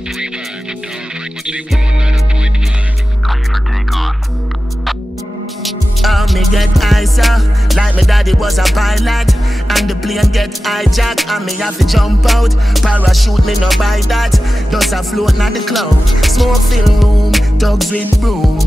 103.5. Tower frequency 119.5. Oh, me get icer, like my daddy was a pilot. And the plane get hijacked, and me have to jump out. Parachute, me no buy that. Just a float on the cloud. Smoke fill room, dogs with broom.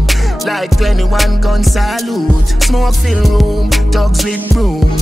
Like 21 gun salute. Smoke fill room, dogs with broom.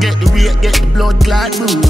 Get the weight, get the blood clot room.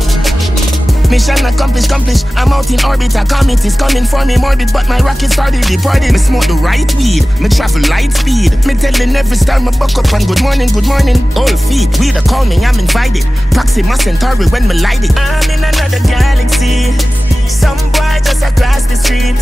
Mission accomplished, accomplished. I'm out in orbit. A comet is coming for me morbid, but my rocket started departed. Me smoke the right weed. Me travel light speed. Me telling every star me buck up and good morning, good morning. All feet, we the call me, I'm invited. Proxima Centauri when me light it. I'm in another galaxy. Some boy just across the street.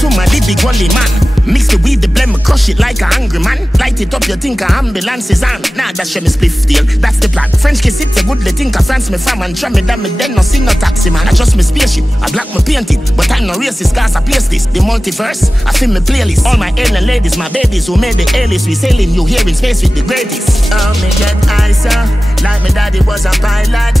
Big wally man. Mix the weed, the blend, me crush it like a angry man. Light it up, you think a ambulance is on. Nah, that's me spliff deal. That's the plan. French kiss it, a good, they think a France me fam and try me that me then no see no taxi man. I just me spaceship. I black me painted, but I'm no racist cause I place this. The multiverse, I feel me playlist. All my alien ladies, my babies who made the alias. We sailing you here in space with the greatest. Oh, me get icer, like my daddy was a pilot.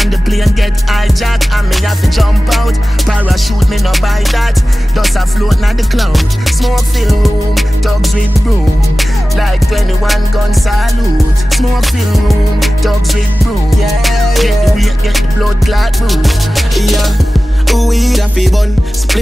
And the plane get me have to jump out. Parachute, me no buy that. Just a float on the cloud.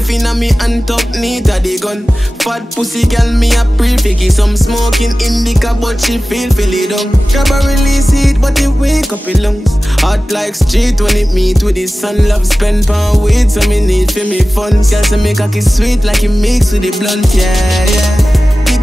Spliff inna me hand top neat a the gun Fat pussy girl me a pre figgy Some smoking indica but she feel it down. Grab a release it but it wake up in lungs. Hot like street when it meet with the sun. Love spend pound weed so me need for me funds. Girl say me cocky sweet like it mix with the blunt. Yeah, yeah.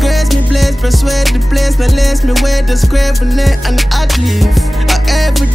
Grace me place persuade the place. Me lace me weight the scrape and net and hot leaf. Uh, Every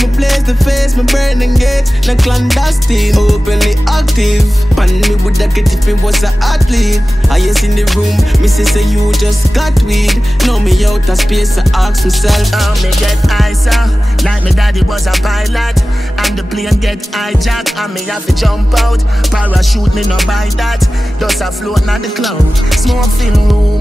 me wait place the face Me burn engage na clandestine Openly active Pan me would a get if it was a athlete I yes in the room Me say say you just got weed Know me out of space I ask myself Oh, me get icer, like my daddy was a pilot. And the plane get hijacked, and me have to jump out. Parachute, me no buy that. Just a float on the cloud. Smoke room,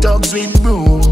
dogs with broom.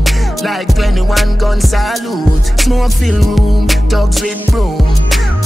Like 21 gun salute. Smoke fill room, dogs with broom.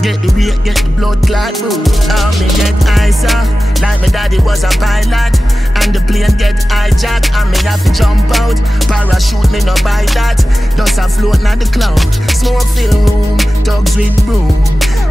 Get the weight, get the blood clot room. Oh, me get icer, uh, like my daddy was a pilot. And the plane get hijacked, and me have to jump out. Parachute, me no buy that. Just a float on the cloud. Smoke fill room, dogs with broom.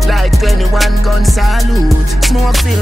Like 21 gun salute. Smoke fill